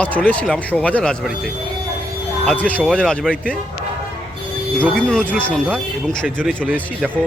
আজ চলে এসেছিলাম শোভাজার রাজবাড়িতে। আজকে শোভাবাজার রাজবাড়িতে রবীন্দ্র নজরুল সন্ধ্যা এবং সেই জন্যই চলে এসেছি। দেখো,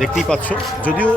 দেখতেই পাচ্ছ, যদিও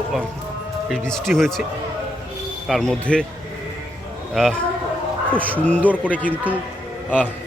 এই বৃষ্টি হয়েছে, তার মধ্যে খুব সুন্দর করে কিন্তু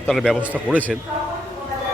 তারা ব্যবস্থা করেছেন।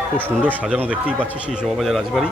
খুব সুন্দর সাজানো দেখতেই পাচ্ছি সেই শোভাবাজার রাজবাড়ি।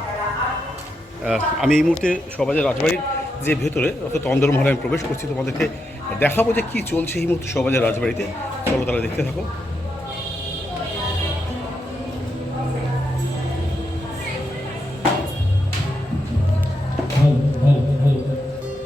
আমি এই মুহূর্তে শোভাবাজার রাজবাড়ির যে ভেতরে, অর্থাৎ অন্দরমহলে আমি প্রবেশ করছি, তোমাদেরকে দেখাবো যে কী চলছে এই মুহূর্তে শোভাবাজার রাজবাড়িতে। চলো তারা দেখতে থাকো।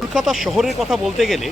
কলকাতা শহরের কথা বলতে গেলে,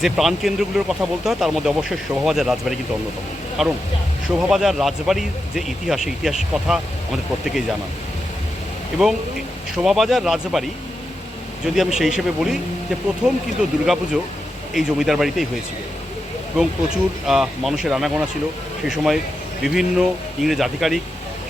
যে প্রাণকেন্দ্রগুলোর কথা বলতে হয়, তার মধ্যে অবশ্যই শোভাবাজার রাজবাড়ি কিন্তু অন্যতম। কারণ শোভাবাজার রাজবাড়ির যে ইতিহাস ইতিহাস কথা আমাদের প্রত্যেকেই জানা। এবং শোভাবাজার রাজবাড়ি যদি আমি সেই হিসেবে বলি যে প্রথম কিন্তু দুর্গাপুজো এই জমিদার বাড়িতেই হয়েছিল। এবং প্রচুর মানুষের আনাগোনা ছিল। সেই সময় বিভিন্ন ইংরেজ আধিকারিক,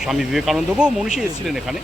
স্বামী বিবেকানন্দ বহু মনীষী এসেছিলেন এখানে।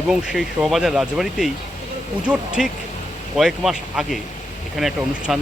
এবং সেই শোভাবাজার রাজবাড়িতেই পুজোর ঠিক কয়েক মাস আগে এখানে একটা অনুষ্ঠান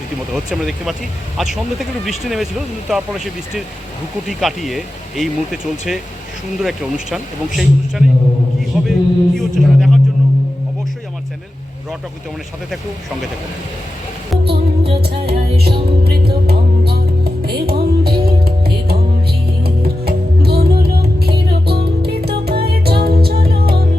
রীতিমতো হচ্ছে আমরা দেখতে পাচ্ছি। আজ সন্ধ্যে থেকে একটু বৃষ্টি নেমেছিল, কিন্তু তারপরে সেই বৃষ্টির ভুকুটি কাটিয়ে এই মুহূর্তে চলছে সুন্দর একটা অনুষ্ঠান। এবং সেই অনুষ্ঠানে কী হবে, কী হচ্ছে সেটা দেখার জন্য অবশ্যই আমার চ্যানেল রটক তোমার সাথে থাকো সঙ্গে থাকো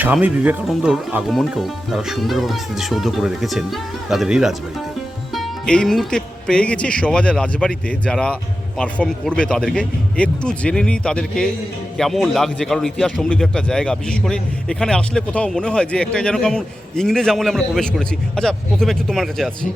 স্বামী বিবেকানন্দর আগমনকেও তারা সুন্দরভাবে স্মৃতিসৌধ করে রেখেছেন তাদের এই রাজবাড়িতে। এই মুহূর্তে পেয়ে গেছি শোভাজার রাজবাড়িতে যারা পারফর্ম করবে তাদেরকে। একটু জেনে নিই তাদেরকে কেমন লাগছে, কারণ ইতিহাস সমৃদ্ধ একটা জায়গা। বিশেষ করে এখানে আসলে কোথাও মনে হয় যে একটা যেন কেমন ইংরেজ আমলে আমরা প্রবেশ করেছি। আচ্ছা প্রথমে একটু তোমার কাছে আসছি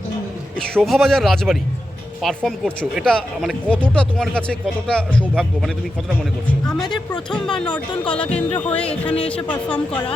এই শোভাবাজার রাজবাড়ি পারফর্ম করছ? এটা মানে কতটা তোমার কাছে কতটা সৌভাগ্য? মানে তুমি কতটা মনে করছ? আমাদের প্রথমবার নর্তন কলাকেন্দ্র হয়ে এখানে এসে পারফর্ম করা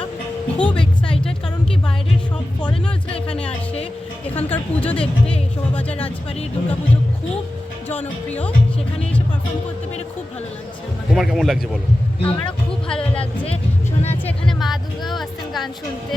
খুব এক্সাইটেড কারণ কি বাইরের সব ফরেনার্সরা এখানে আসে। এখানকার পুজো দেখতে শোভাবাজার রাজবাড়ির দুর্গাপুজো খুব জনপ্রিয়। সেখানে এসে পারফর্ম করতে পেরে খুব ভালো লাগছে আমার। তোমার কেমন লাগছে বলো? আমারও খুব ভালো লাগছে। শোনা আছে এখানে মা দুর্গাও আসতেন গান শুনতে।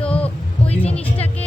তো ওই জিনিসটাকে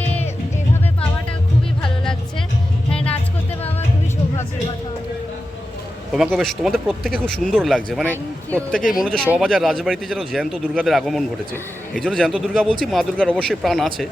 তোমাকে বেশ তোমাদের প্রত্যেকে খুব সুন্দর লাগছে। মানে প্রত্যেকেই মনে হচ্ছে শোভাবাজার রাজবাড়িতে যেন জ্যান্ত দুর্গাদের আগমন ঘটেছে। এই জন্য জ্যান্ত দুর্গা বলছি মা দুর্গার অবশ্যই প্রাণ আছে।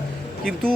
কিন্তু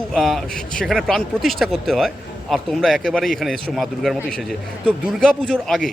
সেখানে প্রাণ প্রতিষ্ঠা করতে হয় আর তোমরা একেবারেই এখানে এসছো মা দুর্গার মতোই সেজে। তো দুর্গা পুজোর আগে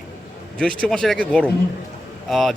জ্যৈষ্ঠ মাসের আগে গরম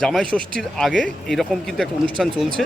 জামাই ষষ্ঠীর আগে এরকম কিন্তু একটা অনুষ্ঠান চলছে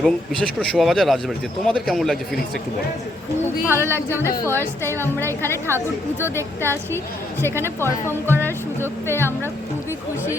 এবং বিশেষ করে শোভাবাজার রাজবাড়িতে। তোমাদের কেমন লাগছে ফিলিংস একটু বলো। খুবই ভালো লাগছে। আমাদের ফার্স্ট টাইম আমরা এখানে ঠাকুর পুজো দেখতে আসি। সেখানে পারফর্ম করার সুযোগ পেয়ে আমরা খুবই খুশি।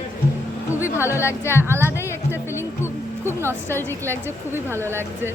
খুবই ভালো লাগছে। আলাদাই একটা ফিলিং খুব খুব নস্টালজিক লাগছে। খুবই ভালো লাগছে।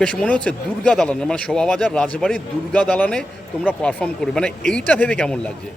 বেশ মনে হচ্ছে দুর্গা দালানে মানে শোভাবাজার রাজবাড়ির দুর্গা দালানে তোমরা পারফর্ম করবে। মানে এইটা ভেবে কেমন লাগছে?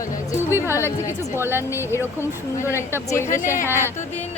ভালো লাগছে খুবই ভালো লাগছে কিছু বলার নেই এরকম সুন্দর একটা মানে যেখানে হ্যাঁ। এতদিন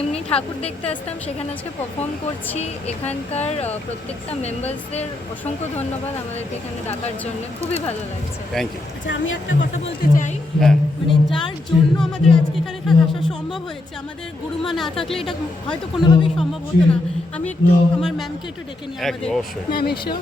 এমনি ঠাকুর দেখতে আসতাম সেখানে আজকে পারফর্ম করছি। এখানকার প্রত্যেকটা মেম্বার্সদের অসংখ্য ধন্যবাদ আমাদেরকে এখানে ডাকার জন্য। খুবই ভালো লাগছে। থ্যাংক ইউ আচ্ছা আমি একটা কথা বলতে চাই। হ্যাঁ। মানে যার জন্য আমাদের আজকে এখানে আসা সম্ভব হয়েছে আমাদের গুরুমা না থাকলে এটা হয়তো কোনোভাবেই সম্ভব হতো না। আমি একটু আমার ম্যামকে একটু ডেকে নিই আমাদের। ম্যাম এসো।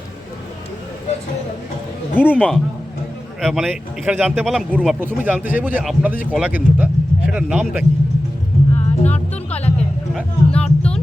গুরুমা। মানে এখানে জানতে পারলাম গুরুমা। প্রথমেই জানতে চাইব যে আপনাদের যে কলা কেন্দ্রটা সেটার নামটা কি? নর্তন কলা কেন্দ্র। হ্যাঁ? নর্তন?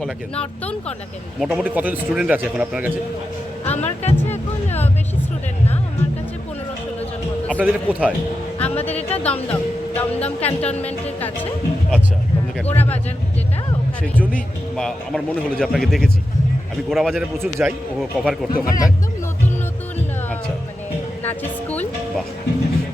কলা কেন্দ্র। নর্তন কলা কেন্দ্র। মোটামুটি কত স্টুডেন্ট আছে এখন আপনার কাছে? আমার কাছে এখন বেশি স্টুডেন্ট না আমার কাছে পনেরো ষোলো জন মতো আপনাদের এটা কোথায়? আমাদের এটা দমদম। দমদম ক্যান্টনমেন্টের কাছে। আচ্ছা গোড়া বাজার যেটা ওখানে। সেই জন্যই আমার মনে হলো যে আপনাকে দেখেছি। আমি গোড়া বাজারে প্রচুর যাই ও কভার করতে ওখানটায়। নাচের স্কুল। বাহ।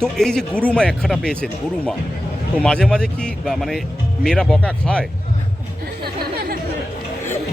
তো এই যে গুরুমা একখাটা পেয়েছেন গুরুমা তো মাঝে মাঝে কি মানে মেয়েরা বকা খায়?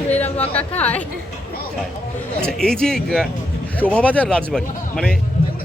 মেয়েরা বকা খায়। আচ্ছা এই যে শোভাবাজার রাজবাড়ি মানে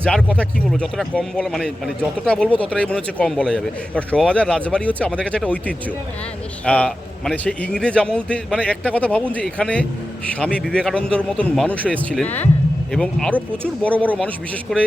যার কথা কি বলব যতটা কম বলা মানে মানে যতটা বলব ততটাই মনে হচ্ছে কম বলা যাবে। কারণ শোভাবাজার রাজবাড়ি হচ্ছে আমাদের কাছে একটা ঐতিহ্য। হ্যাঁ মানে সে ইংরেজ আমলতে মানে একটা কথা ভাবুন যে এখানে স্বামী বিবেকানন্দর মতন মানুষও এসেছিলেন। হ্যাঁ। এবং আরও প্রচুর বড় বড় মানুষ বিশেষ করে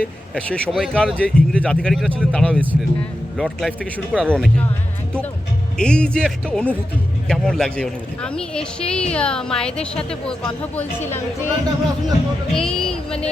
সেই সময়কার যে ইংরেজ আধিকারিকরা ছিলেন তারাও এসেছিলেন। লর্ড ক্লাইভ থেকে শুরু করে আরও অনেকে। তো এই যে একটা অনুভূতি কেমন লাগছে এই অনুভূতি আমি এসেই মায়েদের সাথে কথা বলছিলাম যে এই মানে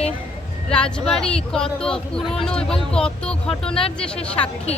রাজবাড়ি কত পুরনো এবং কত ঘটনার যে সে সাক্ষী।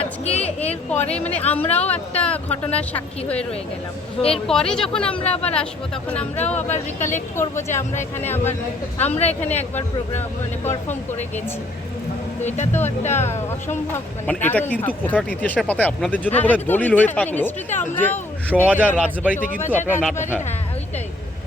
আজকে এর পরে মানে আমরাও একটা ঘটনার সাক্ষী হয়ে রয়ে গেলাম। এরপরে যখন আমরা আবার আসব তখন আমরাও আবার রিকালেক্ট করব যে আমরা এখানে আবার আমরা এখানে একবার প্রোগ্রাম মানে পারফর্ম করে গেছি। তো এটা তো একটা অসম্ভব মানে এটা কিন্তু কোথাও একটা ইতিহাসের পাতায় আপনাদের জন্য হ্যাঁ, বোধহয় দলিল হয়ে থাকল যে শোভাবাজার ঢুকে গেলাম। রাজবাড়িতে কিন্তু আপনার নাটক হ্যাঁ। হ্যাঁ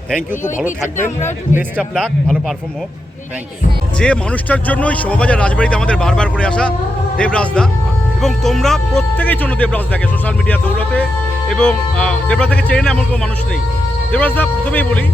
থ্যাংক ইউ খুব ভালো থাকবেন। Best of. লাক ভালো পারফর্ম হোক। যে মানুষটার জন্যই শোভাবাজার রাজবাড়িতে আমাদের বারবার করে আসা দেবরাজ দা এবং তোমরা প্রত্যেকেই জন্য দেবরাজ দাকে সোশ্যাল মিডিয়া দৌলতে এবং আহ, দেবরাজ দাকে চেনে না এমন কোনো মানুষ নেই। দেবরাজ দা প্রথমেই বলি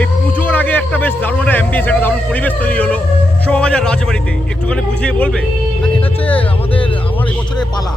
এই পুজোর আগে একটা বেশ দারুণ একটা অ্যাম্বিয়েন্স একটা দারুণ পরিবেশ তৈরি হলো শোভাবাজার রাজবাড়িতে। একটুখানি বুঝিয়ে বলবে? না, এটা হচ্ছে আমাদের আমার এবছরের পালা।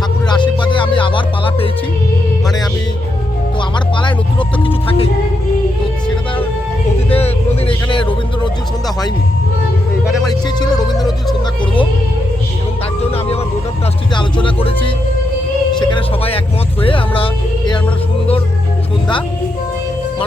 ঠাকুরের আশীর্বাদে আমি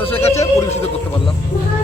মানুষের কাছে পরিবেশিত করতে পারলাম।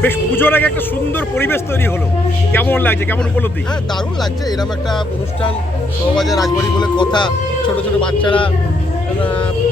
বেশ পুজোর আগে একটা সুন্দর পরিবেশ তৈরি হলো। কেমন লাগছে? কেমন উপলব্ধি? হ্যাঁ দারুণ লাগছে। এরকম একটা অনুষ্ঠান শোভাবাজার রাজবাড়ি বলে কথা। ছোট ছোট বাচ্চারা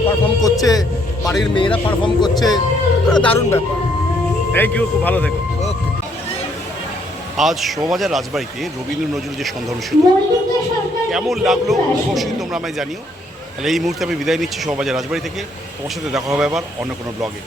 পারফর্ম করছে। বাড়ির মেয়েরা পারফর্ম করছে। দারুণ ব্যাপার। থ্যাংক ইউ খুব ভালো থেকো। ওকে আজ শোভাবাজার রাজবাড়িতে রবীন্দ্র নজরুল যে সন্ধ্যা অনুষ্ঠিত কেমন লাগল অবশ্যই তোমরা আমায় জানিও। তাহলে এই মুহূর্তে আমি বিদায় নিচ্ছি শোভাবাজার রাজবাড়ি থেকে। তোমার সাথে দেখা হবে আবার অন্য কোনো ব্লগে